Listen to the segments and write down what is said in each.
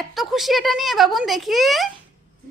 এত খুশি এটা নিয়ে বাবুন দেখি।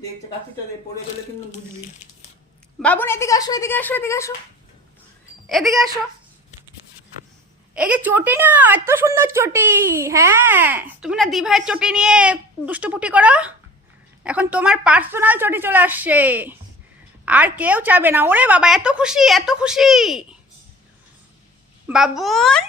দেখছে কাছিটা পড়ে গেলে কিন্তু বুঝবি। বাবুন এদিকে আসো এদিকে আসো এদিকে আসো। এদিকে আসো। এই যে চটি না এত সুন্দর চটি। হ্যাঁ তুমি না দিভাইয়ের চটি নিয়ে দুষ্টুপুটি করো। এখন তোমার পার্সোনাল চটি চলে আসছে। আর কেউ চাবে না। ওরে বাবা এত খুশি এত খুশি। বাবুন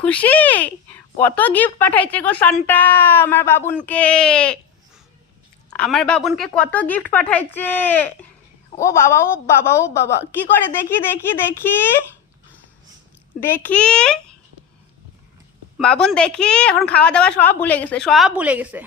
খুশি? কত গিফট পাঠাইছে গো সান্টা, আমার বাবুনকে। আমার বাবুনকে কত গিফট পাঠাইছে। ও বাবা ও বাবা ও বাবা। কি করে? দেখি দেখি দেখি। দেখি। বাবুন, দেখি। এখন খাওয়া দাওয়া সব ভুলে গেছে, সব ভুলে গেছে।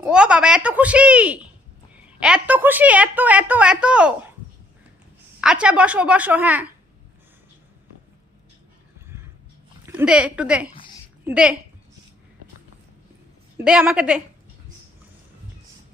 ও বাবা, এত খুশি! এত খুশি, এত এত এত। আচ্ছা বসো বসো হ্যাঁ। দে, একটু দে। দে। দে আমাকে দে।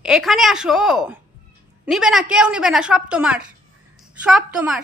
এখানে আসো। নিবে না, কেউ নিবে না, সব তোমার। সব তোমার।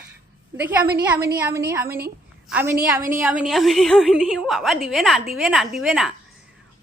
দেখি আমি নি আমি নি আমি নি আমি নি আমি নি আমি নি আমি নি আমি নি আমি নি বাবা, দিবে না দিবে না দিবে না।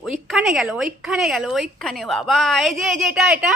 ওইখানে গেল ওইখানে গেল, ওইখানে। বাবা, এই যে এই যে, এটা এটা।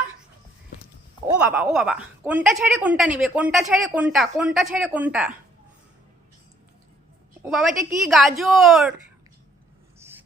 ও বাবা ও বাবা। কোনটা ছেড়ে কোনটা নিবে? কোনটা ছেড়ে কোনটা? কোনটা ছেড়ে কোনটা? ও বাবা, এটা কি গাজর?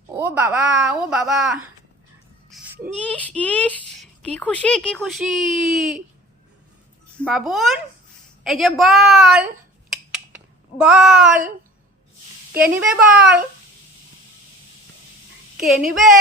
ও বাবা ও বাবা। ইস ইস, কি খুশি কি খুশি। বাবুন, এই যে বল বল। কে নিবে বল? কে নিবে?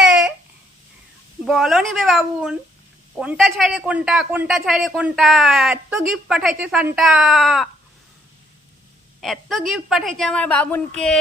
বলও নিবে বাবুন। কোনটা ছাড়ে কোনটা কোনটা ছাড়ে কোনটা? এত গিফট পাঠাইছে সান্টা। এত গিফট পাঠাইছে আমার বাবুনকে।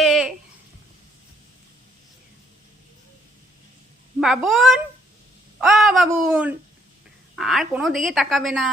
বাবুন, ও বাবুন, আর কোনো দিকে তাকাবে না।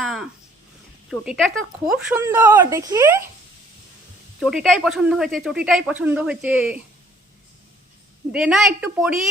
চটিটা তো খুব সুন্দর, দেখি। চটিটাই পছন্দ হয়েছে, চটিটাই পছন্দ হয়েছে। দে না একটু পড়ি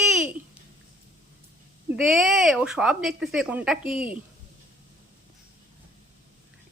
দে, ও সব দেখতেছে, কোনটা কি?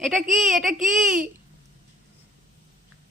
এটা কি এটা কি?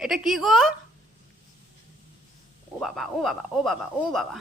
এটা কি গো? ও বাবা ও বাবা ও বাবা ও বাবা।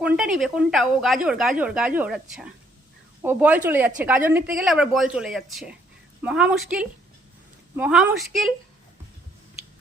কোনটা নিবে? কোনটা? ও গাজর গাজর গাজর আচ্ছা। ও বল চলে যাচ্ছে। গাজর নিতে গেলে আবার বল চলে যাচ্ছে। মহা মুশকিল। মহা মুশকিল।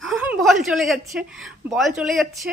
বল চলে যাচ্ছে। বল চলে যাচ্ছে।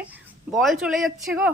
বল চলে যাচ্ছে গো।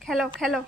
খেলো খেলো।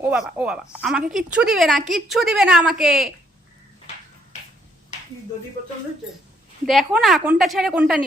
ও বাবা ও বাবা। আমাকে কিচ্ছু দিবে না, কিচ্ছু দিবে না আমাকে। পছন্দ দেখো না কোনটা ছেড়ে কোনটা নিবে।